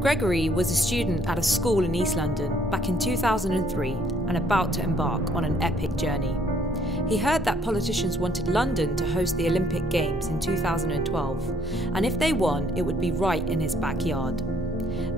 Gregory was a student at a school in East London back in 2003 and about to embark on an epic journey. He heard that politicians wanted London to host the Olympic Games in 2012, and if they won, it would be right in his backyard.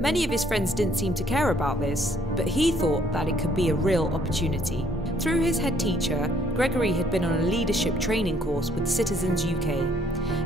Many of his friends didn't seem to care about this, but he thought that it could be a real opportunity. Through his head teacher, Gregory had been on a leadership training course with Citizens UK,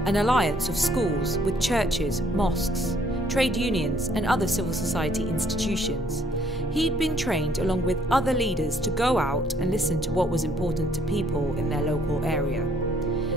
an alliance of schools with churches, mosques, trade unions, and other civil society institutions. He'd been trained along with other leaders to go out and listen to what was important to people in their local area.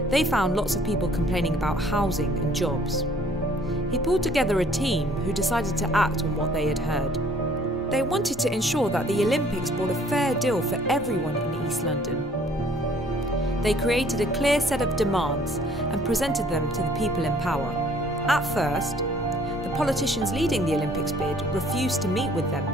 They found lots of people complaining about housing and jobs. He pulled together a team who decided to act on what they had heard. They wanted to ensure that the Olympics brought a fair deal for everyone in East London. They created a clear set of demands and presented them to the people in power. At first, politicians leading the Olympics bid refused to meet with them.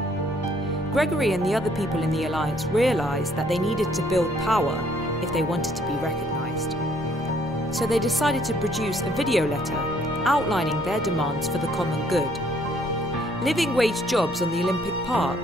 Gregory and the other people in the alliance realised that they needed to build power if they wanted to be recognised. So they decided to produce a video letter outlining their demands for the common good living wage jobs on the Olympic Park,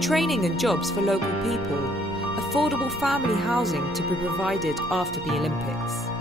training and jobs for local people, affordable family housing to be provided after the Olympics.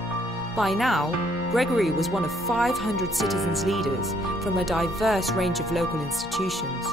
By now, Gregory was one of 500 citizens' leaders from a diverse range of local institutions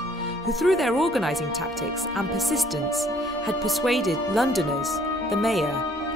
who, through their organising tactics and persistence, had persuaded Londoners, the Mayor,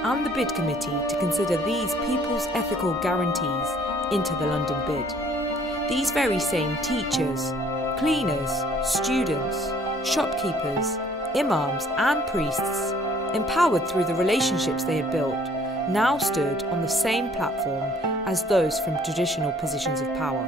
and the bid committee to consider these people's ethical guarantees into the London bid. These very same teachers, cleaners, students, shopkeepers, imams, and priests, empowered through the relationships they had built, now stood on the same platform as those from traditional positions of power.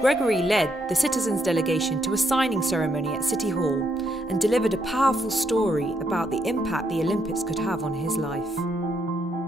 Gregory led the citizens' delegation to a signing ceremony at City Hall and delivered a powerful story about the impact the Olympics could have on his life.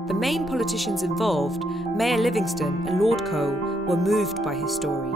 The main politicians involved, Mayor Livingstone and Lord Coe, were moved by his story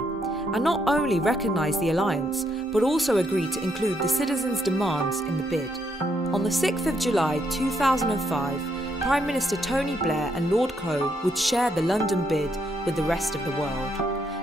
and not only recognised the alliance, but also agreed to include the citizens' demands in the bid. On the 6th of July 2005, Prime Minister Tony Blair and Lord Coe would share the London bid with the rest of the world.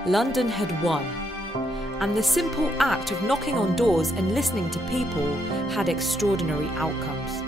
London had won, and the simple act of knocking on doors and listening to people had extraordinary outcomes.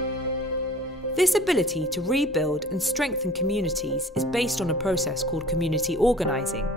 This ability to rebuild and strengthen communities is based on a process called community organising.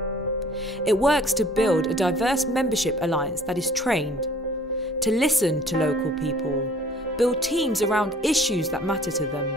It works to build a diverse membership alliance that is trained, to listen to local people, build teams around issues that matter to them,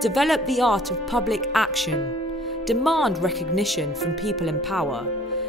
develop the art of public action, demand recognition from people in power,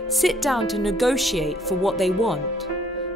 sit down to negotiate for what they want,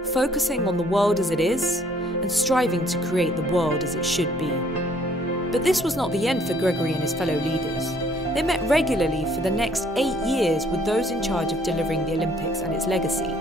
focusing on the world as it is and striving to create the world as it should be. But this was not the end for Gregory and his fellow leaders. They met regularly for the next eight years with those in charge of delivering the Olympics and its legacy.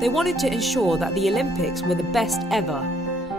They wanted to ensure that the Olympics were the best ever,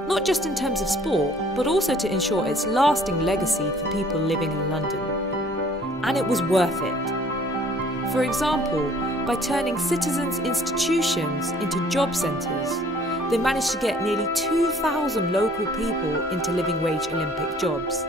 not just in terms of sport, but also to ensure its lasting legacy for people living in London. And it was worth it. For example, by turning citizens' institutions into job centres, they managed to get nearly 2,000 local people into living wage Olympic jobs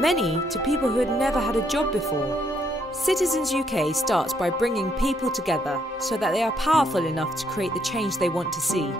many to people who had never had a job before. Citizens UK starts by bringing people together so that they are powerful enough to create the change they want to see.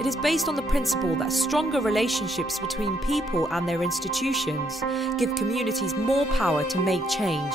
It is based on the principle that stronger relationships between people and their institutions give communities more power to make change.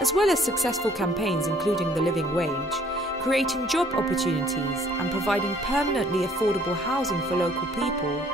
As well as successful campaigns including the living wage, creating job opportunities and providing permanently affordable housing for local people,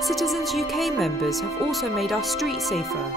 Citizens UK members have also made our streets safer,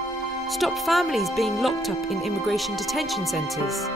stopped families being locked up in immigration detention centres,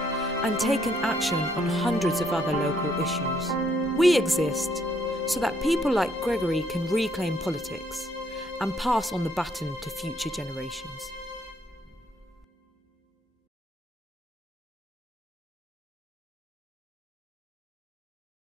and taken action on hundreds of other local issues. We exist so that people like Gregory can reclaim politics and pass on the baton to future generations.